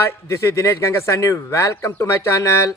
Hi this is Dinesh Gangasani welcome to my channel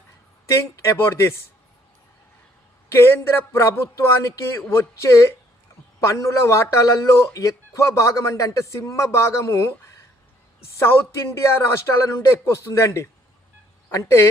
think about this కేంద్ర ప్రభుత్వానికి వచ్చే పన్నుల వాటాలలో ఎక్కువ భాగం అంటే అంటే సింహ భాగము సౌత్ ఇండియా రాష్ట్రాల నుండే ఎక్కువ వస్తుందండి. అంటే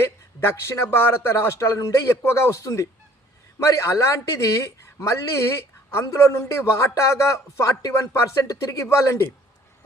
దక్షిణ భారత రాష్ట్రాల నుండే ఎక్కువగా వస్తుంది. మరి అలాంటిది మళ్ళీ అందులో నుండి వాటాగా ఫార్టీ వన్ పర్సెంట్ తిరిగి ఇవ్వాలండి.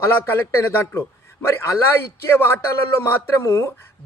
అలా కలెక్ట్ అయిన దాంట్లో. మరి అలా ఇచ్చే వాటాలలో మాత్రము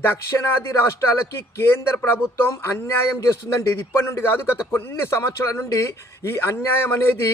దక్షిణాది రాష్ట్రాలకి కేంద్ర ప్రభుత్వం అన్యాయం చేస్తుందండి. ఇది ఇప్పటి నుండి కాదు గత కొన్ని సంవత్సరాల నుండి ఈ అన్యాయం అనేది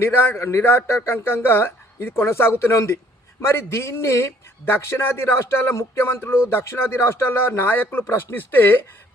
నిరా నిరాటకంకంగా ఇది కొనసాగుతూనే ఉంది. మరి దీన్ని దక్షిణాది రాష్ట్రాల ముఖ్యమంత్రులు దక్షిణాది రాష్ట్రాల నాయకులు ప్రశ్నిస్తే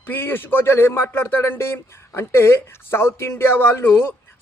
పీయూష్ గోజల్ ఏం మాట్లాడతాడండి? అంటే సౌత్ ఇండియా వాళ్ళు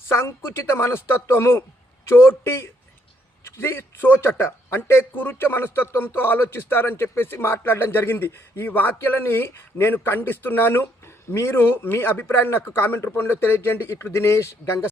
సంకుచిత మనస్తత్వము చోటి ఇది సోచట అంటే కురుచ మనస్తత్వంతో ఆలోచిస్తారని చెప్పేసి మాట్లాడడం జరిగింది. ఈ వాక్యాలని నేను ఖండిస్తున్నాను. మీరు మీ అభిప్రాయాన్ని నాకు కామెంట్ రూపంలో తెలియజేయండి. ఇట్లు దినేష్ గంగ